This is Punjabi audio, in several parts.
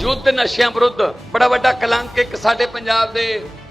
ਯੁੱਧ ਨਸ਼ਿਆਂ ਵਿਰੁੱਧ ਬੜਾ ਵੱਡਾ ਕਲੰਕ ਇੱਕ ਸਾਡੇ ਪੰਜਾਬ ਦੇ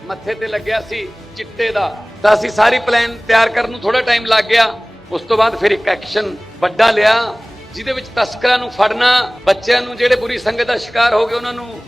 ਮੱਥੇ ਤੇ ਲੱਗਿਆ ਸੀ, ਚਿੱਟੇ ਦਾ। ਤਾਂ ਅਸੀਂ ਸਾਰੀ ਪਲਾਨ ਤਿਆਰ ਕਰਨ ਨੂੰ ਥੋੜਾ ਟਾਈਮ ਲੱਗ ਗਿਆ। ਉਸ ਤੋਂ ਬਾਅਦ ਫਿਰ ਇੱਕ ਐਕਸ਼ਨ ਵੱਡਾ ਲਿਆ, ਜਿਹਦੇ ਵਿੱਚ ਤਸਕਰਾਂ ਨੂੰ ਫੜਨਾ, ਬੱਚਿਆਂ ਨੂੰ ਜਿਹੜੇ ਬੁਰੀ ਸੰਗਤ ਦਾ ਸ਼ਿਕਾਰ ਹੋ ਗਏ, ਉਹਨਾਂ ਨੂੰ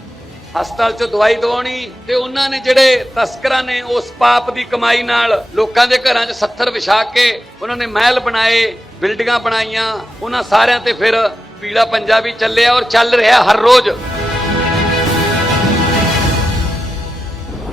ਹਸਪਤਾਲ ਚ ਦਵਾਈ ਦਵਾਉਣੀ ਤੇ ਉਹਨਾਂ ਨੇ ਜਿਹੜੇ ਤਸਕਰਾਂ ਨੇ ਉਸ ਪਾਪ ਦੀ ਕਮਾਈ ਨਾਲ ਲੋਕਾਂ ਦੇ ਘਰਾਂ 'ਚ 70 ਵਿਛਾ ਕੇ ਉਹਨਾਂ ਨੇ ਮਹਿਲ ਬਣਾਏ, ਬਿਲਡਿੰਗਾਂ ਬਣਾਈਆਂ, ਉਹਨਾਂ ਸਾਰਿਆਂ ਤੇ ਫਿਰ ਪੀਲਾ ਪੰਜਾਬੀ ਚੱਲਿਆ ਔਰ ਚੱਲ ਰਿਹਾ ਹਰ ਰੋਜ਼।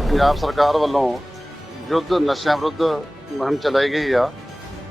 ਪੰਜਾਬ ਸਰਕਾਰ ਵੱਲੋਂ ਯੁੱਧ, ਨਸ਼ਿਆਂ ਵਿਰੁੱਧ ਮੁਹਿੰਮ ਚਲਾਈ ਗਈ ਆ।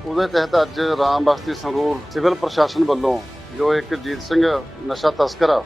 ਉਹਦੇ ਤਹਿਤ ਅੱਜ ਰਾਮ ਬਸਤੀ ਸੰਗਰੂਰ ਸਿਵਲ ਪ੍ਰਸ਼ਾਸਨ ਵੱਲੋਂ ਜੋ ਇੱਕ ਜੀਤ ਸਿੰਘ ਨਸ਼ਾ ਤਸਕਰ ਆ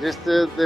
ਜਿਸ ਤੇ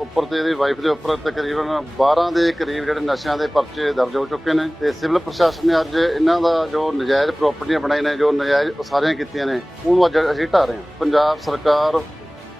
ਉੱਪਰ ਤੇ ਇਹਦੀ ਵਾਈਫ ਦੇ ਉੱਪਰ ਤਕਰੀਬਨ 12 ਦੇ ਕਰੀਬ ਜਿਹੜੇ ਨਸ਼ਿਆਂ ਦੇ ਪਰਚੇ ਦਰਜ ਹੋ ਚੁੱਕੇ ਨੇ ਤੇ ਸਿਵਲ ਪ੍ਰਸ਼ਾਸਨ ਨੇ ਅੱਜ ਇਹਨਾਂ ਦਾ ਜੋ ਨਜਾਇਜ਼ ਪ੍ਰਾਪਰਟੀਆਂ ਬਣਾਈ ਨੇ, ਜੋ ਨਜਾਇਜ਼ ਉਸਾਰੀਆਂ ਕੀਤੀਆਂ ਨੇ, ਉਹਨੂੰ ਅੱਜ ਅਸੀਂ ਢਾਹ ਰਹੇ ਹਾਂ। ਪੰਜਾਬ ਸਰਕਾਰ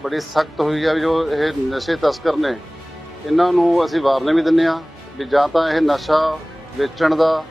ਬੜੀ ਸਖਤ ਹੋਈ ਆ ਵੀ ਜੋ ਇਹ ਨਸ਼ੇ ਤਸਕਰ ਨੇ, ਇਹਨਾਂ ਨੂੰ ਅਸੀਂ ਵਾਰਨੇ ਵੀ ਦਿੰਨੇ ਆ ਵੀ ਜਾਂ ਤਾਂ ਇਹ ਨਸ਼ਾ ਵੇਚਣ ਦਾ,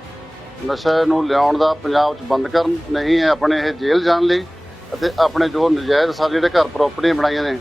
ਨਸ਼ੇ ਨੂੰ ਲਿਆਉਣ ਦਾ ਪੰਜਾਬ 'ਚ ਬੰਦ ਕਰਨ, ਨਹੀਂ ਹੈ ਆਪਣੇ ਇਹ ਜੇਲ੍ਹ ਜਾਣ ਲਈ ਅਤੇ ਆਪਣੇ ਜੋ ਨਜਾਇਜ਼ ਸਾਰੇ ਜਿਹੜੇ ਘਰ ਪ੍ਰਾਪਰਟੀਆਂ ਬਣਾਈਆਂ ਨੇ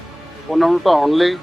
ਉਹਨਾਂ ਨੂੰ ਢਾਉਣ ਲਈ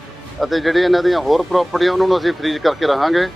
ਅਤੇ ਜਿਹੜੇ ਇਹਨਾਂ ਦੀਆਂ ਹੋਰ ਪ੍ਰਾਪਰਟੀਆਂ ਉਹਨਾਂ ਨੂੰ ਅਸੀਂ ਫ੍ਰੀਜ਼ ਕਰਕੇ ਰਹਾਂਗੇ।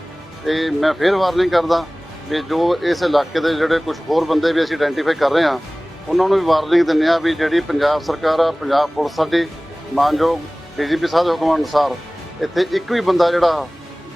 ਤੇ ਮੈਂ ਫੇਰ ਵਾਰਨਿੰਗ ਕਰਦਾ ਵੀ ਜੋ ਇਸ ਇਲਾਕੇ ਦੇ ਜਿਹੜੇ ਕੁਝ ਹੋਰ ਬੰਦੇ ਵੀ ਅਸੀਂ ਆਇਡੈਂਟੀਫਾਈ ਕਰ ਰਹੇ ਹਾਂ, ਉਹਨਾਂ ਨੂੰ ਵੀ ਵਾਰਨਿੰਗ ਦਿੰਦੇ ਆ ਵੀ ਜਿਹੜੀ ਪੰਜਾਬ ਸਰਕਾਰ ਆ, ਪੰਜਾਬ ਪੁਲਿਸ ਸਾਡੀ, ਮਾਨਯੋਗ ਡੀਜੀਪੀ ਸਾਹਿਬ ਦੇ ਹੁਕਮ ਅਨੁਸਾਰ ਇੱਥੇ ਇੱਕ ਵੀ ਬੰਦਾ ਜਿਹੜਾ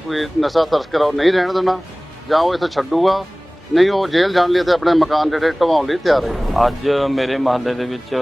ਕੋਈ ਨਸ਼ਾ ਤਸਕਰ ਉਹ ਨਹੀਂ ਰਹਿਣ ਦੇਣਾ ਜਾਂ ਉਹ ਇੱਥੇ ਛੱਡੂਗਾ, ਨਹੀਂ ਉਹ ਜੇਲ੍ਹ ਜਾਣ ਲਈ ਤੇ ਆਪਣੇ ਮਕਾਨ ਜਿਹੜੇ ਢਵਾਉਣ ਲਈ ਤਿਆਰ ਹੈ। ਅੱਜ ਮੇਰੇ ਮਹੱਲੇ ਦੇ ਵਿੱਚ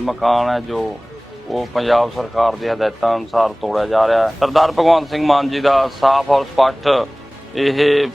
ਮਕਾਨ ਹੈ ਜੋ ਉਹ ਪੰਜਾਬ ਸਰਕਾਰ ਦੀ ਹਦਾਇਤਾਂ ਅਨੁਸਾਰ ਤੋੜਿਆ ਜਾ ਰਿਹਾ ਹੈ। ਸਰਦਾਰ ਭਗਵੰਤ ਸਿੰਘ ਮਾਨ ਜੀ ਦਾ ਸਾਫ਼ ਔਰ ਸਪਸ਼ਟ ਇਹ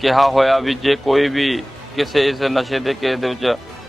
ਕਿਹਾ ਹੋਇਆ ਵੀ ਜੇ ਕੋਈ ਵੀ ਕਿਸੇ ਇਸ ਨਸ਼ੇ ਦੇ ਕੇਸ ਦੇ ਵਿੱਚ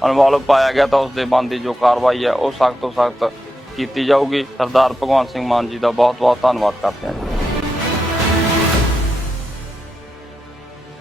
ਇਨਵੋਲਵ ਪਾਇਆ ਗਿਆ ਤਾਂ ਉਸ ਦੇ ਬੰਦੀ ਜੋ ਕਾਰਵਾਈ ਹੈ ਉਹ ਸਖਤ ਤੋਂ ਸਖਤ ਕੀਤੀ ਜਾਊਗੀ। ਸਰਦਾਰ ਭਗਵੰਤ ਸਿੰਘ ਮਾਨ ਜੀ ਦਾ ਬਹੁਤ ਬਹੁਤ ਧੰਨਵਾਦ ਕਰਦੇ ਹਾਂ ਜੀ।